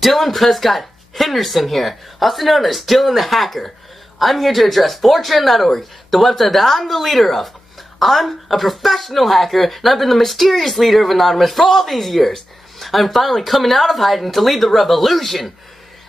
Dylan Prescott Henderson here, also known as Dylan the Hacker. I'm here to address 4chan.org, the website that I'm the leader of. I'm a professional hacker, and I've been the mysterious leader of Anonymous for all these years. I'm finally coming out of hiding to lead the revolution.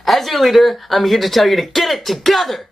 As your leader, I'm here to tell you to get it together.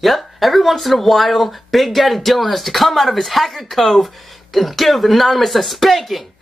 Yep, every once in a while, Big Daddy Dylan has to come out of his hacker cove and give Anonymous a spanking.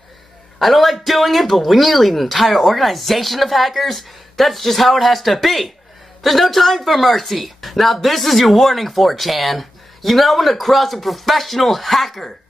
I don't like doing it, but when you lead an entire organization of hackers, that's just how it has to be. There's no time for mercy. Now this is your warning 4chan. You now want to cross a professional hacker.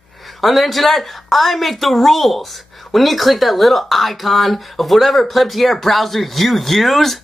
On the internet, I make the rules. When you click that little icon of whatever Plebtier browser you use,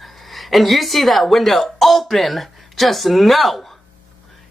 and you see that window open, just know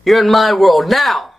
you're in my world now.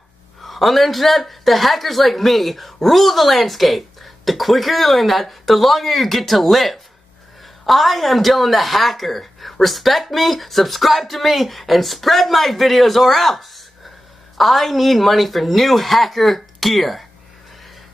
On the internet, the hackers like me rule the landscape. The quicker you learn that, the longer you get to live. I am Dylan the Hacker. Respect me, subscribe to me, and spread my videos or else. I need money for new hacker gear.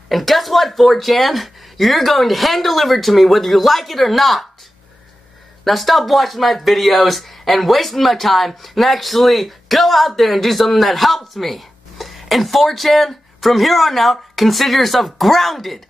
And guess what, 4chan? You're going to hand delivered to me whether you like it or not. Now stop watching my videos and wasting my time and actually go out there and do something that helps me. And 4chan, from here on out, consider yourself grounded.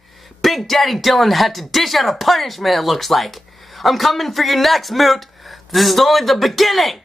Big Daddy Dylan had to dish out a punishment, it looks like. I'm coming for you next, Moot. This is only the beginning.